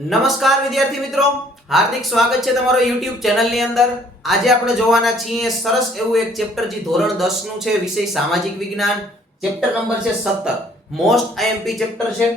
નમસ્કાર વિદ્યાર્થી મિત્રો. હાર્દિક સ્વાગત છે તમારો YouTube ચેનલની અંદર. આજે આપણે જોવાના છીએ સરસ એવું એક ચેપ્ટર જે ધોરણ 10 નું છે, વિષય સામાજિક વિજ્ઞાન. ચેપ્ટર નંબર છે 17 મોસ્ટ આઈએમપી ચેપ્ટર છે.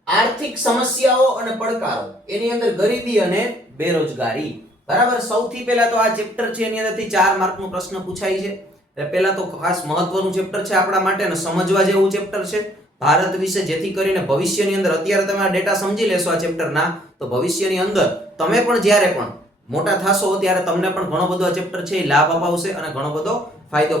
આર્થિક સમસ્યાઓ અને પડકારો. એની અંદર ગરીબી અને બેરોજગારી. બરાબર? સૌથી પહેલા તો આ ચેપ્ટર છે, એની અંદરથી ચાર માર્કનો પ્રશ્ન પૂછાય છે. એટલે પહેલા તો ખાસ મહત્વનું ચેપ્ટર છે આપણા માટે અને સમજવા જેવું ચેપ્ટર છે. ભારત વિશે જેથી કરીને ભવિષ્યની અંદર અત્યારે તમે ડેટા સમજી લેશો આ ચેપ્ટરના તો ભવિષ્યની અંદર તમે પણ જ્યારે પણ મોટા થશો ત્યારે તમને પણ ઘણો બધો આ ચેપ્ટર છે એ લાભ અપાવશે અને ઘણો બધો ફાયદો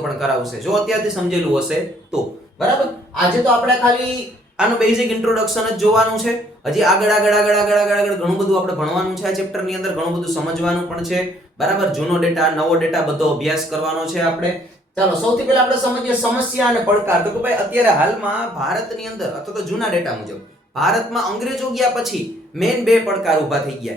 પણ કરાવશે. જો અત્યારથી સમજેલું હશે તો, બરાબર? આજે તો આપણે ખાલી આનું બેઝિક ઇન્ટ્રોડક્શન જ જોવાનું છે. હજી આગળ આગળ આગળ આગળ આગળ આગળ ઘણું બધું આપણે ભણવાનું છે આ ચેપ્ટરની અંદર, ઘણું બધું સમજવાનું પણ છે. બરાબર? જૂનો ડેટા નવો ડેટા બધો અભ્યાસ કરવાનો છે આપણે. ચાલો, સૌથી પહેલા આપણે સમજીએ સમસ્યા અને પડકાર. તો કે ભાઈ, અત્યારે હાલમાં ભારતની અંદર, અથવા તો જૂના ડેટા મુજબ, ભારતમાં અંગ્રેજો ગયા પછી મેન બે પડકાર ઊભા થઈ ગયા.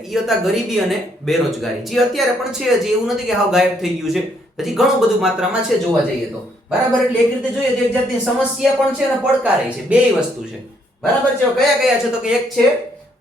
એ હતા ગરીબી અને બેરોજગારી. જે અત્યારે પણ છે હજી એવું નથી કે હાવ ગાયબ થઈ ગયું છે. હજી ઘણું બધું માત્રામાં છે, જોવા જઈએ તો. બરાબર? એટલે એક રીતે જોઈએ તો એક જાતની સમસ્યા પણ છે અને પડકાર છે. બે વસ્તુ છે. બરાબર છે? કયા કયા છે? તો કે એક છે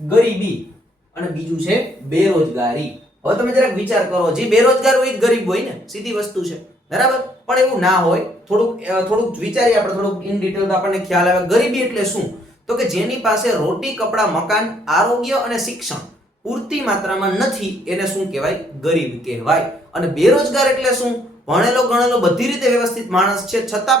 ગરીબી અને બીજું છે બેરોજગારી. હવે તમે જરાક વિચાર કરો. જે બેરોજગાર હોય ગરીબ હોય ને? સીધી વસ્તુ છે. બરાબર? પણ એવું ના હોય. થોડુંક થોડુંક વિચારીએ આપણે, થોડુંક ઇન ડિટેલ આપણને ખ્યાલ આવે. ગરીબી એટલે શું? તો કે જેની પાસે રોટી, કપડાં, મકાન, આરોગ્ય અને શિક્ષણ પૂરતી માત્રામાં નથી, એને શું કહેવાય? ગરીબ કહેવાય. અને બેરોજગાર એટલે શું? ભણેલો, ગણેલો બધી રીતે વ્યવસ્થિત માણસ છે. છતાં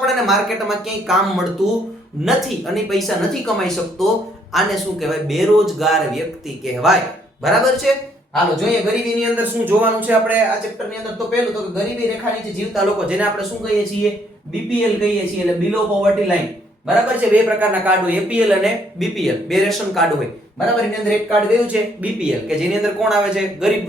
પણ એને માર્કેટમાં ક્યાંય કામ મળતું નથી અને પૈસા નથી કમાઈ શકતો. આને શું કહેવાય? બેરોજગાર વ્યક્તિ કહેવાય. બરાબર છે? હાલો, જોઈએ ગરીબીની અંદર શું જોવાનું છે આપણે આ ચેપ્ટરની અંદર. તો પહેલું તો કે ગરીબી રેખા નીચે જીવતા લોકો, જેને આપણે શું કહીએ છીએ? બીપીએલ કહીએ છીએ, એટલે બિલો પોવર્ટી લાઈન બરાબર છે? બે પ્રકારના કાર્ડ હોય એપીએલ અને બીપીએલ બે રેશન કાર્ડ હોય. બરાબર? એની અંદર એક કાર્ડ કયું છે બીપીએલ કે જેની અંદર કોણ આવે છે? ગરીબ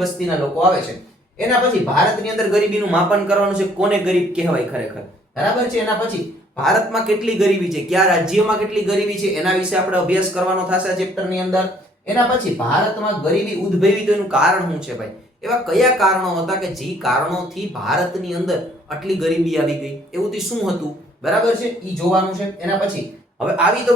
વસ્તીના લોકો આવે છે. એના પછી ભારતની અંદર ગરીબીનું માપન કરવાનું છે, કોને ગરીબ કહેવાય ખરેખર? બરાબર છે? એના પછી ભારતમાં કેટલી ગરીબી છે? કયા રાજ્યમાં કેટલી ગરીબી છે? એના વિશે આપણે અભ્યાસ કરવાનો થશે આ ચેપ્ટરની અંદર. એના પછી ભારતમાં ગરીબી ઉદ્ભવી તો એનું કારણ શું છે ભાઈ? એવા કયા કારણો હતા કે જે કારણોથી ભારતની અંદર આટલી ગરીબી આવી ગઈ? એવું તે શું હતું? બરાબર છે? એ જોવાનું છે. એના પછી હવે આવી તો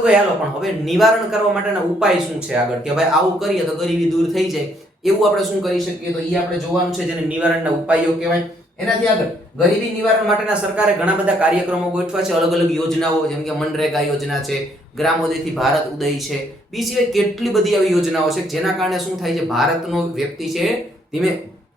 ગયા પણ હવે નિવારણ કરવા માટેના ઉપાય શું છે આગળ? કે ભાઈ આવું કરીએ તો ગરીબી દૂર થઈ જાય. એવું આપણે શું કરી શકીએ? તો એ આપણે જોવાનું છે જેને નિવારણના ઉપાયો કહેવાય. એનાથી આગળ ગરીબી નિવારણ માટેના સરકારે ઘણા બધા કાર્યક્રમો ગોઠવા છે, અલગ અલગ યોજનાઓ, જેમ કે મનરેગા યોજના છે, ગ્રામોદયથી ભારત ઉદય છે. બીજી કેટલી બધી આવી યોજનાઓ છે જેના કારણે શું થાય છે, ભારતનો વ્યક્તિ છે ધીમે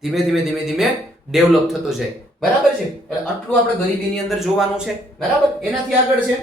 ધીમે ધીમે ધીમે ધીમે ડેવલપ થતો જાય. બરાબર છે? એટલે આટલું આપણે ગરીબીની અંદર જોવાનું છે. બરાબર? એનાથી આગળ છે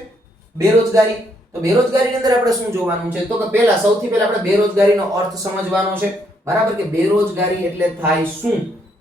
બેરોજગારી. તો બેરોજગારીની અંદર આપણે શું જોવાનું છે? તો કે પહેલા, સૌથી પહેલા આપણે બેરોજગારીનો અર્થ સમજવાનો છે. બરાબર? કે બેરોજગારી એટલે થાય શું?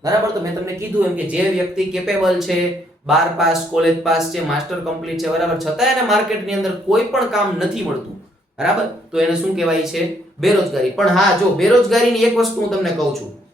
બરાબર? તો મેં તમને કીધું એમ કે જે વ્યક્તિ કેપેબલ છે, બાર પાસ કોલેજ પાસ છે માસ્ટર કમ્પ્લીટ છે, બરાબર? છતાં એને માર્કેટની અંદર કોઈ પણ કામ નથી મળતું. બરાબર? તો એને શું કહેવાય છે? બેરોજગારી. પણ હા, જો બેરોજગારીની એક વસ્તુ હું તમને કહું છું.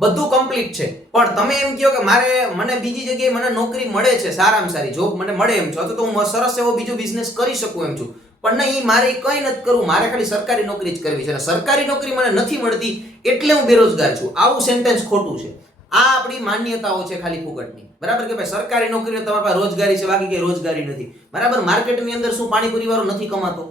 બધું કમ્પ્લીટ છે. પણ તમે એમ કહો કે મારે મને બીજી જગ્યાએ મને નોકરી મળે છે સારામાં સારી જોબ મને મળે એમ છો, તો હું સરસ એવો બીજો બિઝનેસ કરી શકું એમ છું. પણ નહીં મારે કંઈ નથી કરવું. મારે ખાલી સરકારી નોકરી જ કરવી છે. અને સરકારી નોકરી મને નથી મળતી એટલે હું બેરોજગાર છું. આવું સેન્ટેન્સ ખોટું છે. આ આપણી માન્યતાઓ છે ખાલી ફુકટની બરાબર કે ભાઈ સરકારી નોકરી તમારા પાસે રોજગારી છે, બાકી કે રોજગારી નથી. બરાબર? માર્કેટની અંદર શું પાણીપુરી વાળો નથી કમાતો?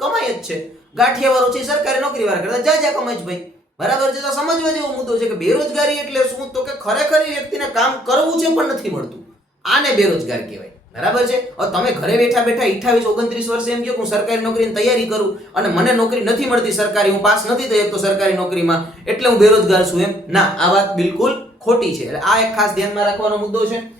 કમાય જ છે. ગાંઠિયા વાળો છે સરકારી નોકરી વાળા કરતા. જા જા, કમાય જ ભાઈ. બરાબર છે, તો સમજવા જેવો મુદ્દો છે કે બેરોજગારી એટલે શું? તો કે ખરેખર વ્યક્તિને કામ કરવું છે પણ નથી મળતું. આને બેરોજગાર કહેવાય. બરાબર છે? તમે ઘરે બેઠા બેઠા અઠાવીસ ઓગણત્રીસ વર્ષે એમ કહો હું સરકારી નોકરીની તૈયારી કરું અને મને નોકરી નથી મળતી સરકારી, હું પાસ નથી થઈ શકતો સરકારી નોકરીમાં, એટલે હું બેરોજગાર છું એમ? ના, આ વાત બિલકુલ ખોટી છે. એટલે આ એક ખાસ ધ્યાનમાં રાખવાનો મુદ્દો છે.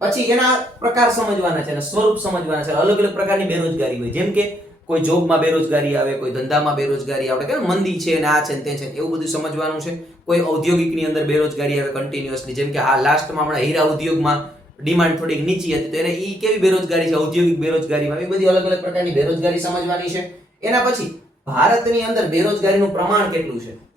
પછી એના પ્રકાર સમજવાના છે અને સ્વરૂપ સમજવાના છે. અલગ અલગ પ્રકારની બેરોજગારી હોય. જેમ કે કોઈ જોબમાં બેરોજગારી આવે, કોઈ ધંધામાં બેરોજગારી આવે કે મંદી છે ને આ છે ને તે છે એવું બધું સમજવાનું છે. કોઈ ઔદ્યોગિકની અંદર બેરોજગારી આવે કન્ટિન્યુઅસલી જેમ કે આ લાસ્ટમાં હમણાં હીરા ઉદ્યોગમાં ડિમાન્ડ થોડીક નીચી હતી, તો એને એ કેવી બેરોજગારી છે? ઔદ્યોગિક બેરોજગારીમાં એ બધી અલગ અલગ પ્રકારની બેરોજગારી સમજવાની છે. એના પછી ભારતની અંદર બેરોજગારીનું પ્રમાણ કેટલું છે?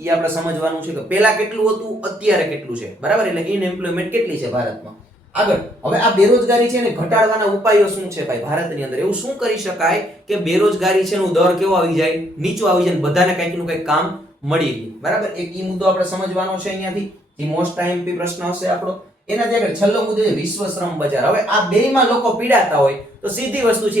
એ આપણે સમજવાનું છે કે પહેલા કેટલું હતું, અત્યારે કેટલું છે? બરાબર? એટલે ઇનએમ્પ્લોયમેન્ટ કેટલી છે ભારતમાં? આગળ, હવે આ બેરોજગારી છે ને ઘટાડવાના ઉપાયો શું છે ભાઈ? ભારતની અંદર એવું શું કરી શકાય કે બેરોજગારી છે નો દર કેવો આવી જાય? નીચો આવી જાય બધાને કંઈકનું કંઈક કામ મળી રહે બરાબર? એક ઈ મુદ્દો આપણે સમજવાનો છે અહીંયાથી, જે મોસ્ટ આઈએમપી પ્રશ્ન હશે આપણો. એનાથી આગળ છેલ્લો મુદ્દો છે વિશ્વ શ્રમ બજાર. હવે આ બેમાં લોકો પીડાતા હોય તો સીધી વસ્તુ છે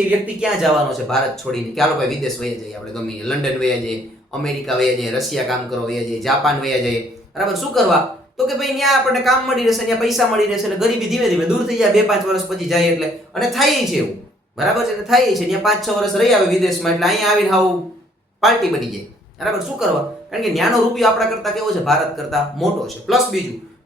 એ વ્યક્તિ ક્યાં જવાનો છે? ભારત છોડીને. કે હાલો ભાઈ, વિદેશ વયા જઈએ આપણે ગમે લંડન વયા જઈએ, અમેરિકા વયા જઈએ, રશિયા કામ કરવા વયા જઈએ, જાપાન વયા જઈએ. બરાબર? શું કરવા? તો કે ભાઈ ત્યાં આપણને કામ મળી રહેશે ત્યાં પૈસા મળી રહેશે એટલે ગરીબી ધીમે ધીમે દૂર થઈ જાય, બે પાંચ વર્ષ પછી જાય એટલે. અને થાય છે એવું. બરાબર છે? એટલે થાય છે. ત્યાં પાંચ છ વર્ષ રહી આવે વિદેશમાં એટલે અહીંયા આવીને આવું પાર્ટી બની જાય. બરાબર? શું કરવા? કારણ કે ન્યાનો રૂપિયો આપણા કરતા કેવો છે? ભારત કરતા મોટો છે. પ્લસ બીજું,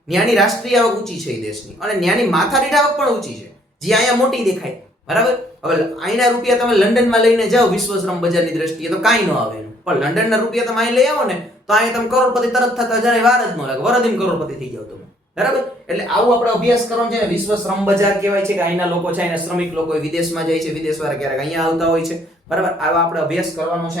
ન્યાની રાષ્ટ્રીય આવક ઊંચી છે એ દેશની. અને ન્યાની માથાદીઠ આવક પણ ઊંચી છે. જે અહીંયા મોટી દેખાય. બરાબર? હવે અહીંના રૂપિયા તમે લંડનમાં લઈને જાઓ વિશ્વ શ્રમ બજારની દ્રષ્ટિએ તો કાંઈ ન આવે પણ લંડનના રૂપિયા તમે અહીં લઈ આવો ને, તો અહીંયા તમે કરોડપતિ તરત થતા જરાય વાર જ ન લાગે. વરદીન કરોડપતિ થઈ જાવ તમે. બરાબર? એટલે આવું આપણે અભ્યાસ કરવાનો છે. વિશ્વ શ્રમ બજાર કહેવાય છે કે અહીંના લોકો છે, અહીંના શ્રમિક લોકો વિદેશમાં જાય છે, વિદેશવાળા ક્યારેક અહીંયા આવતા હોય છે. બરાબર? આવા આપણે અભ્યાસ કરવાનો છે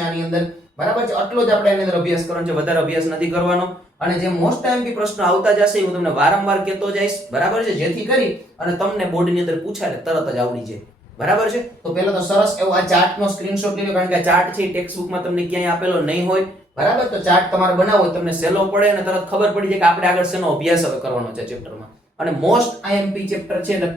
આની અંદર. બરાબર છે? આટલો જ આપણે એની અંદર અભ્યાસ કરવાનો છે. વધારે અભ્યાસ નથી કરવાનો. અને જે મોસ્ટ ટાઈમ પ્રશ્ન આવતા જશે, હું તમને વારંવાર કહેતો જઈશ. બરાબર છે? જેથી કરી અને તમને બોર્ડની અંદર પૂછાય તરત જ આવડી જાય. બરાબર છે? તો પહેલા તો સરસ એવો આ ચાર્ટનો સ્ક્રીનશોટ લઈ લો કારણ કે ચાર્ટ છે ટેક્સ્ટ બુકમાં તમને ક્યાંય આપેલો નહીં હોય. બરાબર? તો ચાર્ટ તમારે બનાવો હોય, તમને સહેલો પડે અને તરત ખબર પડી જાય કે આપણે આગળ શેનો અભ્યાસ હવે કરવાનો છે ચેપ્ટરમાં અને મોસ્ટ આઈએમપી ચેપ્ટર છે, એટલે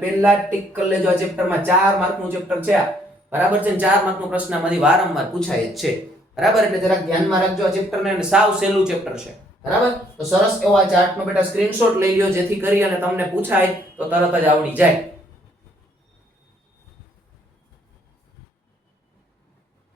પહેલા ટીક કરી લેજો આ ચેપ્ટરમાં ચાર માર્કનું ચેપ્ટર છે આ. બરાબર છે? ચાર માર્કનો પ્રશ્ન આમાંથી વારંવાર પૂછાય જ છે. બરાબર? એટલે જરાક ધ્યાનમાં રાખજો આ ચેપ્ટરને અને સાવ સહેલું ચેપ્ટર છે. બરાબર? તો સરસ એવો આ ચાર્ટનો બેટા સ્ક્રીનશોટ લઈ લ્યો, જેથી કરી અને તમને પૂછાય તો તરત જ આવડી જાય.